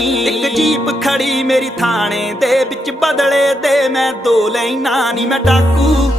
ਇੱਕ ਜੀਪ ਖੜੀ ਮੇਰੀ ਥਾਣੇ ਦੇ ਵਿੱਚ ਬਦਲੇ ਦੇ ਮੈਂ ਦੋ ਲੈਣਾ ਨਹੀਂ ਮੈਂ ਡਾਕੂ।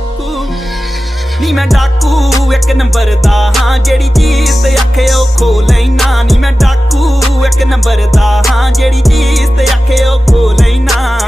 ਨਹੀਂ ਮੈਂ ਡਾਕੂ, ਇੱਕ ਨੰਬਰ ਦਾ ਹਾਂ, ਜਿਹੜੀ ਚੀਜ਼ ਤੇ ਆਖੇ ਉਹ ਖੋ ਲੈਣਾ ਨਹੀਂ ਮੈਂ ਡਾਕੂ। ਇੱਕ ਨੰਬਰ ਦਾ ਹਾਂ, ਜਿਹੜੀ ਚੀਜ਼ ਤੇ ਆਖੇ ਉਹ ਖੋ ਲੈਣਾ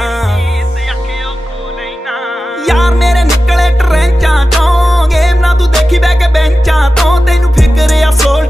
ਯਾਰ ਮੇਰੇ ਨਿਕਲੇ ਟਰੈਂਚਾਂ ਤੋਂ ਗੇਮ ਤੂੰ ਦੇਖੀ ਬੈ ਕੇ ਬੈਂਚਾਂ ਤੋਂ। ਤੈਨੂੰ ਫਿਕਰ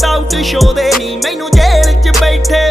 ਆਊਟ ਸ਼ੋ ਦੇ ਨਹੀਂ ਮੈਨੂੰ ਜੇਲ੍ਹ 'ਚ ਬੈਠੇ